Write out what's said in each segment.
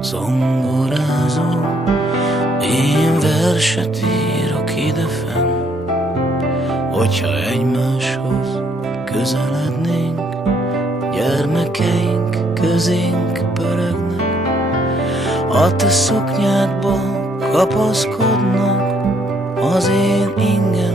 zongorázom, én verset írok idefenn, hogyha egymáshoz közelednénk, gyermekeink közénk pörögnek, a te szoknyádba kapaszkodnak, az én ingembe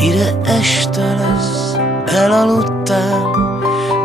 Mire este lesz, elaludtál,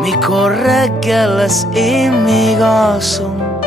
mikor reggel lesz, én még alszom,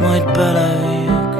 majd beleüljök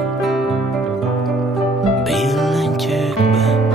billentyűkbe.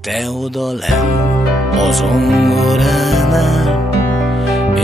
Te oda lenn az ongoránál,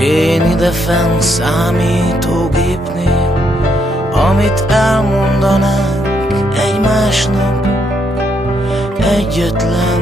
én ide fenn számítógépnél, amit elmondanánk egymásnak, egyetlen